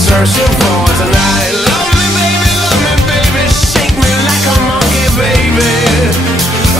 searching for tonight. Love me baby, love me baby. Shake me like a monkey baby.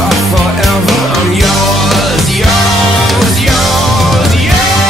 Oh, Forever I'm yours, yours, yours, yeah.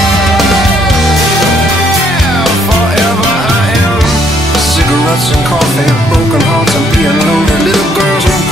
Forever I am. Cigarettes and coffee broken hearts and being lonely. Little girls and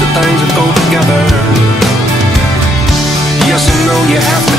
the things that go together. Yes and no, you have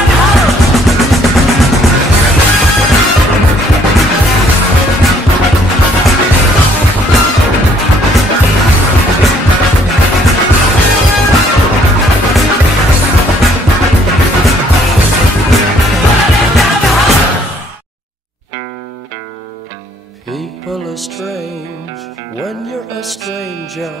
a stranger, when you're a stranger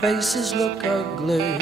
faces look ugly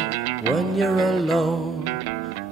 when you're alone.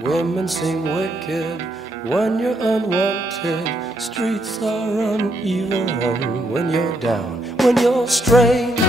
Women seem wicked when you're unwanted. Streets are uneven when you're down, when you're strange.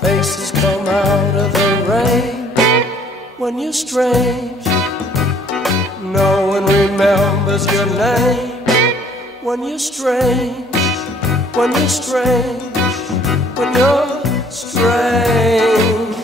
Faces come out of the rain when you're strange. No one remembers your name when you're strange. When you're strange, when you're strange.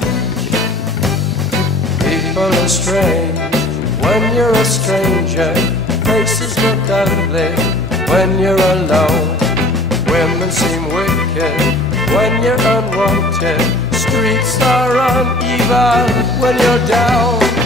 People are strange when you're a stranger. Faces look ugly when you're alone. Women seem wicked when you're unwanted. Streets are uneven when you're down.